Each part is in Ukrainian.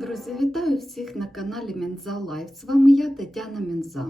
Друзі, вітаю всіх на каналі Мінза Лайф. З вами я, Тетяна Мінза.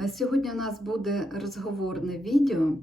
Е, Сьогодні у нас буде розговорне відео,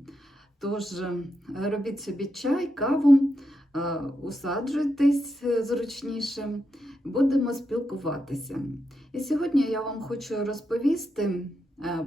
тож е, робіть собі чай, каву, е, усаджуйтесь зручніше, будемо спілкуватися. І сьогодні я вам хочу розповісти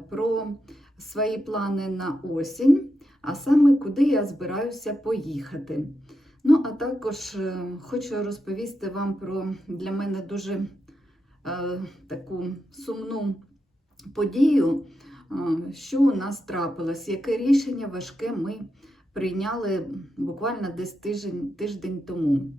про свої плани на осінь, а саме куди я збираюся поїхати. Ну, а також е, хочу розповісти вам про для мене дуже е, таку сумну подію, е, що у нас трапилось, яке рішення важке ми прийняли буквально десь тиждень, тиждень тому.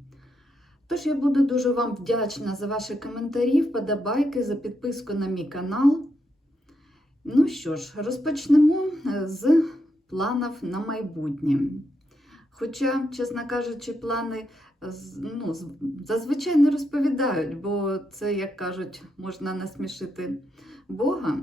Тож я буду дуже вам вдячна за ваші коментарі, вподобайки, за підписку на мій канал. Ну що ж, розпочнемо е, з планів на майбутнє. Хоча, чесно кажучи, плани ну, зазвичай не розповідають, бо це, як кажуть, можна насмішити Бога,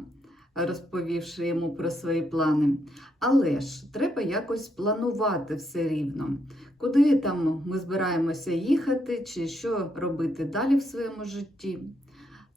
розповівши йому про свої плани. Але ж треба якось планувати все рівно, куди там ми збираємося їхати, чи що робити далі в своєму житті.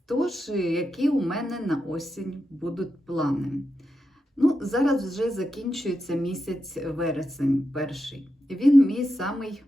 Тож, які у мене на осінь будуть плани? Ну, зараз вже закінчується місяць вересень, перший. Він мій самий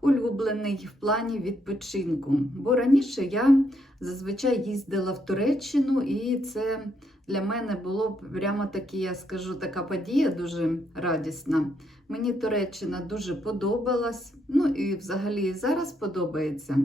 улюблений в плані відпочинку. Бо раніше я зазвичай їздила в Туреччину, і це для мене було прямо такі, я скажу, така подія дуже радісна. Мені Туреччина дуже подобалась. Ну і взагалі зараз подобається.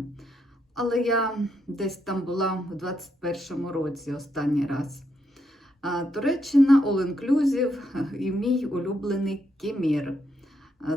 Але я десь там була в 21-му році останній раз. Туреччина All Inclusive і мій улюблений Кемір.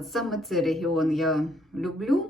Саме цей регіон я люблю.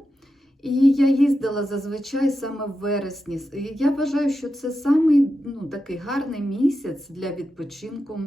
І я їздила зазвичай саме в вересні. Я вважаю, що це самий ну, такий гарний місяць для відпочинку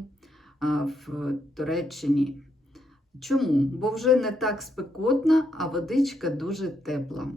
в Туреччині. Чому? Бо вже не так спекотна, а водичка дуже тепла.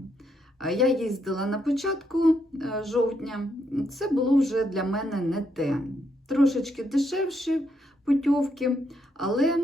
Я їздила на початку е, жовтня, це було вже для мене не те. Трошечки дешевші путівки, але е,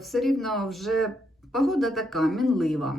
все рівно вже погода така мінлива.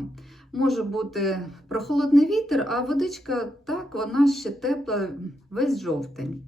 Може бути прохолодний вітер, а водичка так, вона ще тепла весь жовтень.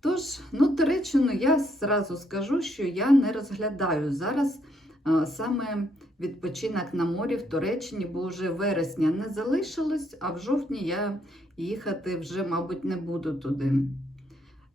Тож, ну, Туреччину я зразу скажу, що я не розглядаю зараз а, саме відпочинок на морі в Туреччині, бо вже вересня не залишилось, а в жовтні я їхати вже, мабуть, не буду туди.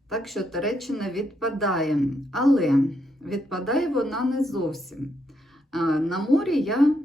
Так що Туреччина відпадає. Але відпадає вона не зовсім. А, На морі я,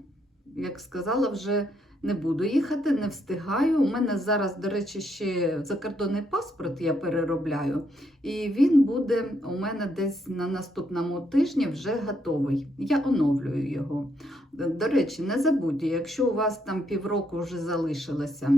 як сказала, вже не буду їхати, не встигаю. У мене зараз, до речі, ще закордонний паспорт я переробляю, і він буде у мене десь на наступному тижні вже готовий. Я оновлюю його. До речі, не забудьте, якщо у вас там півроку вже залишилося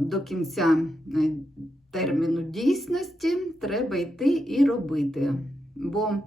до кінця е, терміну дійсності, треба йти і робити. Бо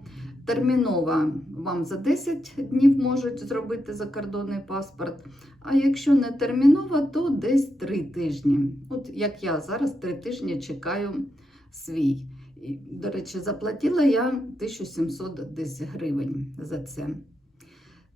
терміново вам за 10 днів можуть зробити закордонний паспорт. А якщо не терміново, то десь 3 тижні. От як я зараз 3 тижні чекаю свій. До речі, заплатила я 1700 десь гривень за це.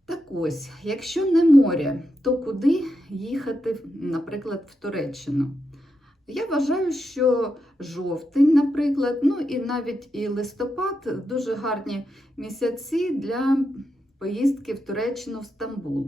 Так ось, якщо не море, то куди їхати, наприклад, в Туреччину? Я вважаю, що жовтень, наприклад, ну і навіть і листопад дуже гарні місяці для поїздки в Туреччину в Стамбул.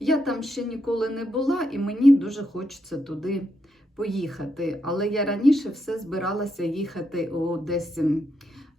Я там ще ніколи не була, і мені дуже хочеться туди поїхати. Але я раніше все збиралася їхати у десь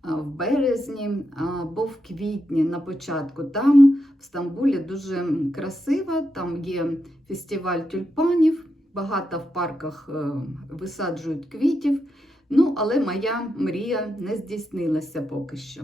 в березні або в квітні на початку. Там в Стамбулі дуже красиво, там є фестиваль тюльпанів, багато в парках е, висаджують квітів. Ну, але моя мрія не здійснилася поки що.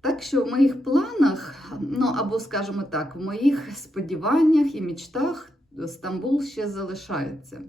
Так що в моїх планах, ну або, скажімо так, в моїх сподіваннях і мечтах Стамбул ще залишається.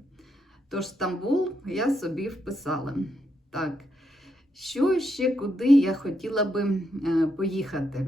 Тож Стамбул я собі вписала. Так, що ще куди я хотіла би е, поїхати?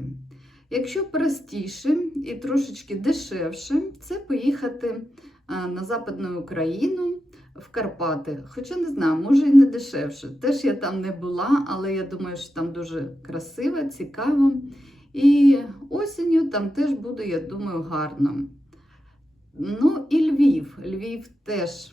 Якщо простіше і трошечки дешевше, це поїхати на Западну Україну в Карпати. Хоча не знаю, може і не дешевше. Теж я там не була, але я думаю, що там дуже красиво, цікаво. І осінню там теж буде, я думаю, гарно. Ну і Львів. Львів теж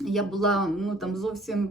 я була ну, там зовсім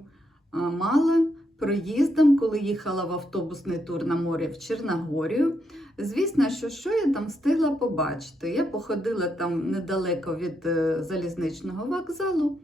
мала проїздом, коли їхала в автобусний тур на море в Чорногорію. Звісно, що що я там встигла побачити. Я походила там недалеко від е, залізничного вокзалу,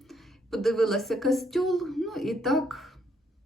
подивилася костюл, ну і так,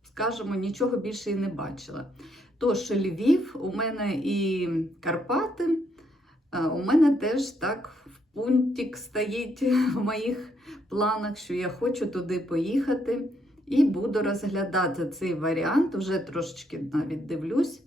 скажімо, нічого більше і не бачила. Тож Львів, у мене і Карпати, е, у мене теж так в пунктик стоїть в моїх планах, що я хочу туди поїхати. І буду розглядати цей варіант, вже трошечки навіть дивлюсь,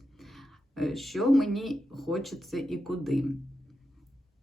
е, що мені хочеться і куди.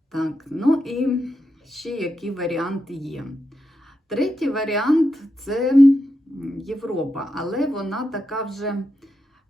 Так, ну і ще які варіанти є. Третій варіант це Європа, але вона така вже,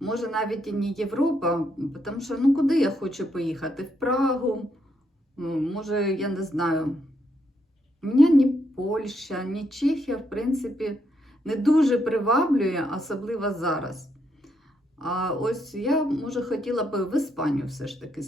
може, навіть і не Європа, тому що ну куди я хочу поїхати? В Прагу, може, я не знаю. Мене ні Польща, ні Чехія, в принципі, не дуже приваблює, особливо зараз. А ось я, може, хотіла б в Іспанію все ж таки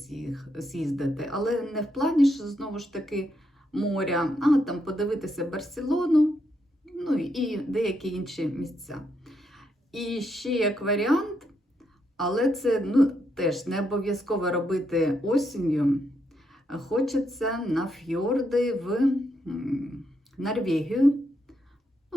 з'їздити, але не в плані ж знову ж таки моря, а там подивитися Барселону, ну і деякі інші місця. І ще як варіант, але це ну, теж не обов'язково робити осінню. Хочеться на фьорди в Норвегію,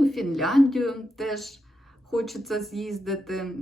Фінляндію теж хочеться з'їздити.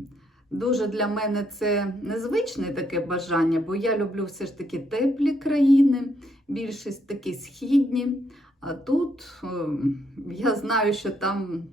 Дуже для мене це незвичне таке бажання, бо я люблю все ж таки теплі країни, більшість такі східні. А тут е, я знаю, що там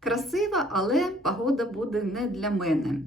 красиво, але погода буде не для мене.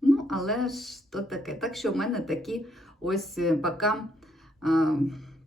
Ну, але ж то таке. Так що в мене такі ось е, поки е,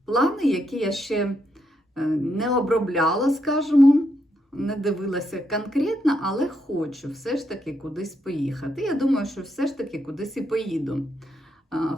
плани, які я ще не обробляла, скажімо не дивилася конкретно, але хочу все ж таки кудись поїхати. Я думаю, що все ж таки кудись і поїду.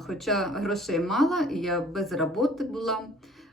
Хоча грошей мало, і я без роботи була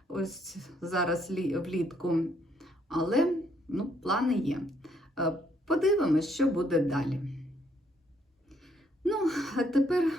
ось зараз влітку. Але ну, плани є. Подивимось, що буде далі. Ну, а тепер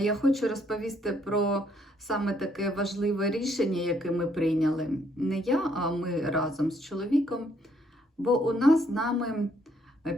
я хочу розповісти про саме таке важливе рішення, яке ми прийняли. Не я, а ми разом з чоловіком. Бо у нас з нами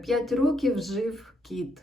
5 років жив кіт.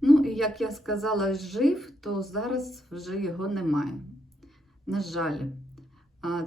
Ну, і як я сказала, жив, то зараз вже його немає. На жаль,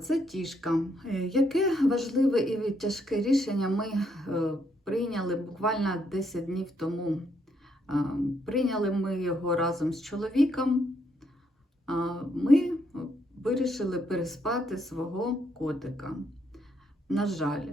це тішка. Е, Яке важливе і тяжке рішення ми е, прийняли буквально 10 днів тому. Прийняли ми його разом з чоловіком. Ми вирішили переспати свого котика. На жаль.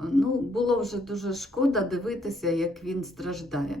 Ну, було вже дуже шкода дивитися, як він страждає.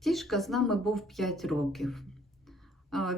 Тішка з нами був 5 років.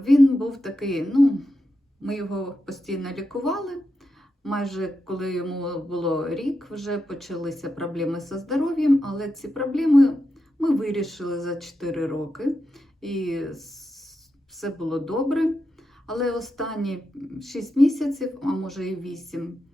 Він був такий, ну, ми його постійно лікували. Майже коли йому було рік, вже почалися проблеми зі здоров'ям, але ці проблеми ми вирішили за 4 роки, і все було добре. Але останні 6 місяців, а може і 8, Е,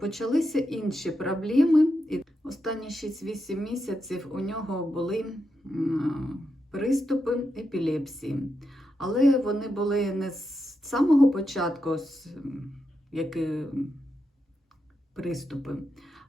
Почалися інші проблеми, і останні 6-8 місяців у нього були приступи епілепсії. Але вони були не з самого початку, які приступи,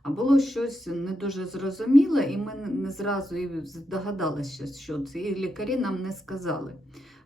а було щось не дуже зрозуміле, і ми не зразу і здогадалися, що це. І лікарі нам не сказали.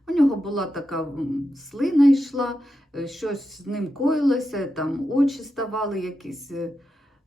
У нього була така слина йшла, е, щось з ним коїлося, там очі ставали якісь е,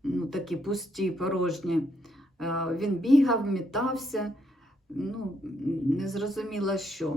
ну, такі пусті, порожні. Е, Він бігав, мітався, ну, не зрозуміла що.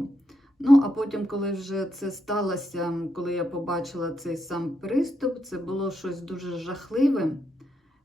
Ну, а потім, коли вже це сталося, коли я побачила цей сам приступ, це було щось дуже жахливе.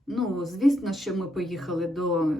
Ну, звісно, що ми поїхали до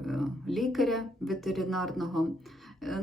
лікаря ветеринарного.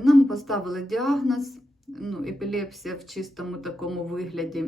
Нам поставили діагноз, ну, епілепсія в чистому такому вигляді.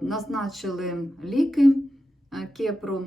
Назначили ліки е, кепру,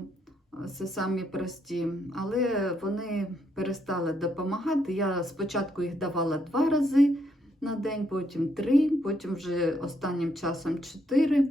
е, це самі прості, але вони перестали допомагати. Я спочатку їх давала два рази на день, потім три, потім вже останнім часом чотири.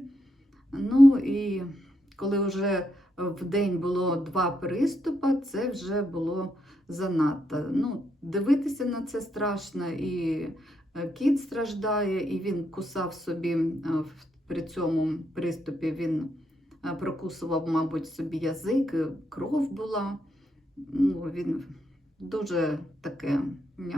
Ну і коли вже в день було два приступи, це вже було занадто. Ну, дивитися на це страшно, і кіт страждає, і він кусав собі е, при цьому приступі, він е, прокусував, мабуть, собі язик, кров була. ну, він дуже таке.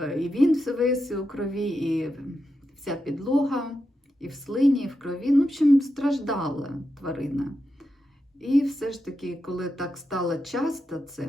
е, І він весь у крові, і вся підлога, і в слині, і в крові. Ну, в общем, страждала тварина. І все ж таки, коли так стало часто це,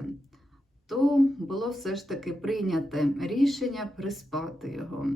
то було все ж таки прийняте рішення приспати його.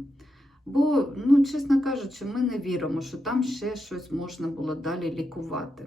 Бо, ну, чесно кажучи, ми не віримо, що там ще щось можна було далі лікувати.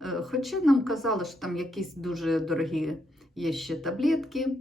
Е, Хоча нам казали, що там якісь дуже дорогі є ще таблетки,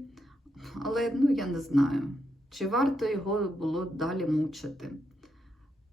але ну, я не знаю, чи варто його було далі мучити.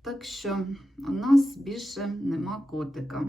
Так що у нас більше нема котика.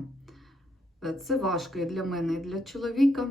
Е, Це важко і для мене, і для чоловіка,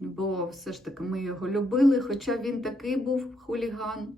бо все ж таки ми його любили, хоча він такий був хуліган,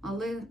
але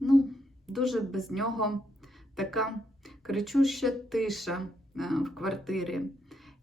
ну, дуже без нього така кричуща тиша е, в квартирі.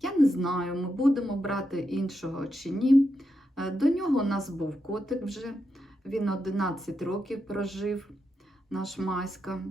Я не знаю, ми будемо брати іншого чи ні. Е, До нього у нас був котик вже. Він 11 років прожив, наш Маська.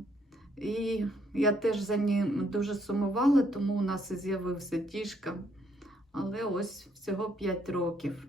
І я теж за ним дуже сумувала, тому у нас і з'явився тішка. Але ось всього 5 років.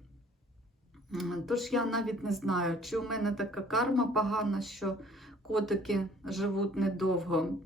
Тож я навіть не знаю, чи у мене така карма погана, що котики живуть недовго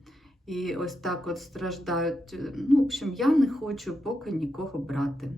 і ось так от страждають. Ну, в общем, я не хочу поки нікого брати.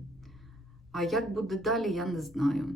А як буде далі, я не знаю.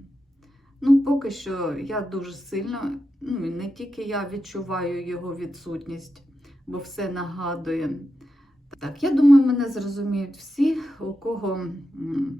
Ну, поки що я дуже сильно, ну і не тільки я відчуваю його відсутність, бо все нагадує. Так, я думаю, мене зрозуміють всі, у кого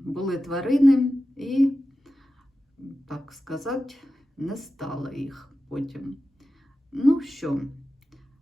були тварини, і, так сказати, не стало їх потім. Ну що,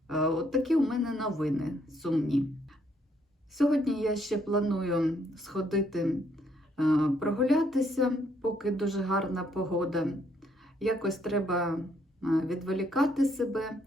е, от такі у мене новини сумні. Сьогодні я ще планую сходити е, прогулятися, поки дуже гарна погода. Якось треба е, відволікати себе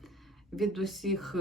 від усіх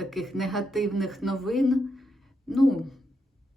таких негативних новин. Ну,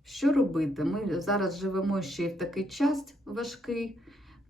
що робити? Ми зараз живемо ще й в такий час важкий,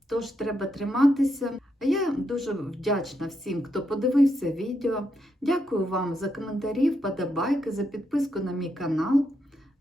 тож треба триматися. А я дуже вдячна всім, хто подивився відео. Дякую вам за коментарі, вподобайки, за підписку на мій канал.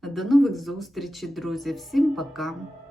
До нових зустрічей, друзі. Всім пока!